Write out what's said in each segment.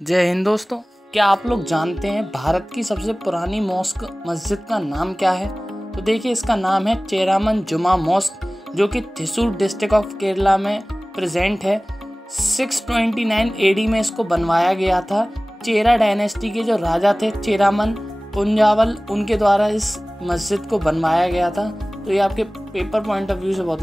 जय हिंद दोस्तों। क्या आप लोग जानते हैं भारत की सबसे पुरानी मॉस्क मस्जिद का नाम क्या है? तो देखिए, इसका नाम है चेरामन जुमा मॉस्क, जो कि थिसूर डिस्ट्रिक्ट ऑफ़ केरला में प्रेजेंट है। 629 एडी में इसको बनवाया गया था। चेरा डायनेस्टी के जो राजा थे, चेरामन पुंजावल, उनके द्वारा इस मस्जिद को बनवाया गया था। तो ये आपके पेपर पॉइंट ऑफ़ व्यू से बहुत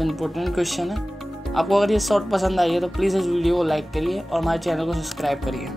इंपॉर्टेंट क्वेश्चन है। आपको अगर ये शॉर्ट पसंद आई है तो प्लीज़ इस वीडियो को लाइक करिए और हमारे चैनल को सब्सक्राइब करिए।